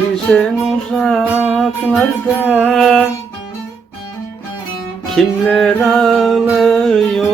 Bilsen uzaklarda Kimler ağlıyor?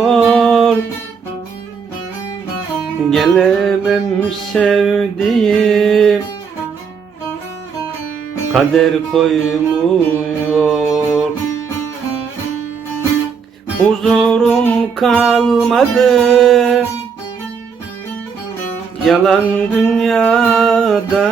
Gelemem sevdiğim. Kader koymuyor. Huzurum kalmadı. Yalan dünyada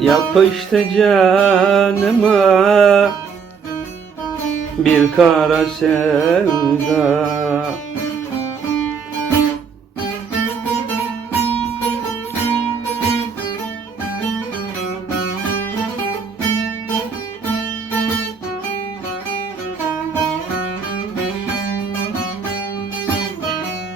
Yapıştı canıma. Bir kara sevda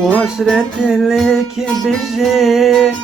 Bu hasretlik bizi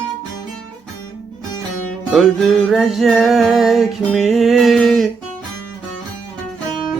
öldürecek mi?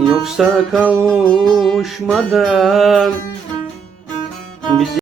Yoksa kavuşmadan bizi